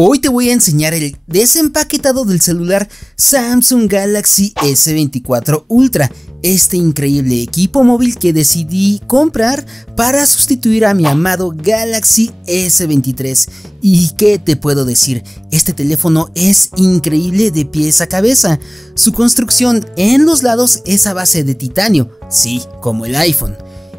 Hoy te voy a enseñar el desempaquetado del celular Samsung Galaxy S24 Ultra, este increíble equipo móvil que decidí comprar para sustituir a mi amado Galaxy S23. ¿Y qué te puedo decir? Este teléfono es increíble de pies a cabeza. Su construcción en los lados es a base de titanio, sí, como el iPhone.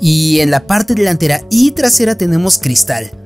Y en la parte delantera y trasera tenemos cristal.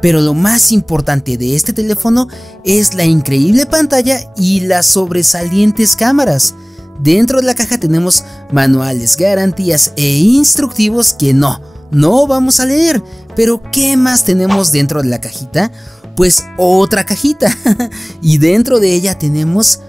Pero lo más importante de este teléfono es la increíble pantalla y las sobresalientes cámaras. Dentro de la caja tenemos manuales, garantías e instructivos que no, no vamos a leer. Pero ¿qué más tenemos dentro de la cajita? Pues otra cajita. y dentro de ella tenemos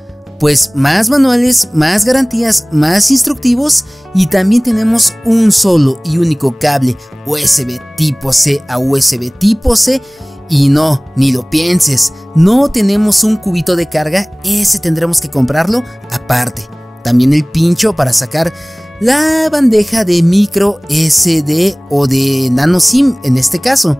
pues más manuales, más garantías, más instructivos y también tenemos un solo y único cable USB tipo C a USB tipo C y no, ni lo pienses, no tenemos un cubito de carga, ese tendremos que comprarlo aparte. También el pincho para sacar la bandeja de micro SD o de nano SIM en este caso.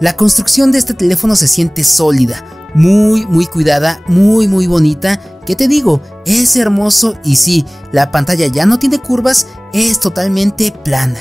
La construcción de este teléfono se siente sólida, muy muy cuidada, muy muy bonita ¿Qué te digo? Es hermoso y sí, la pantalla ya no tiene curvas, es totalmente plana.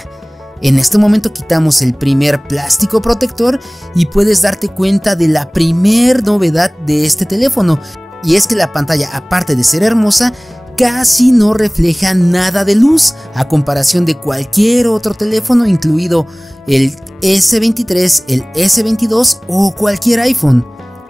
En este momento quitamos el primer plástico protector y puedes darte cuenta de la primer novedad de este teléfono. Y es que la pantalla, aparte de ser hermosa, casi no refleja nada de luz a comparación de cualquier otro teléfono, incluido el S23, el S22 o cualquier iPhone.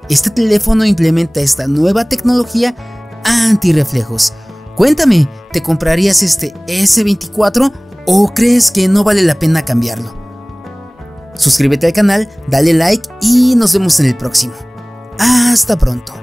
Este teléfono implementa esta nueva tecnología antirreflejos. Cuéntame, ¿te comprarías este S24 o crees que no vale la pena cambiarlo? Suscríbete al canal, dale like y nos vemos en el próximo. Hasta pronto.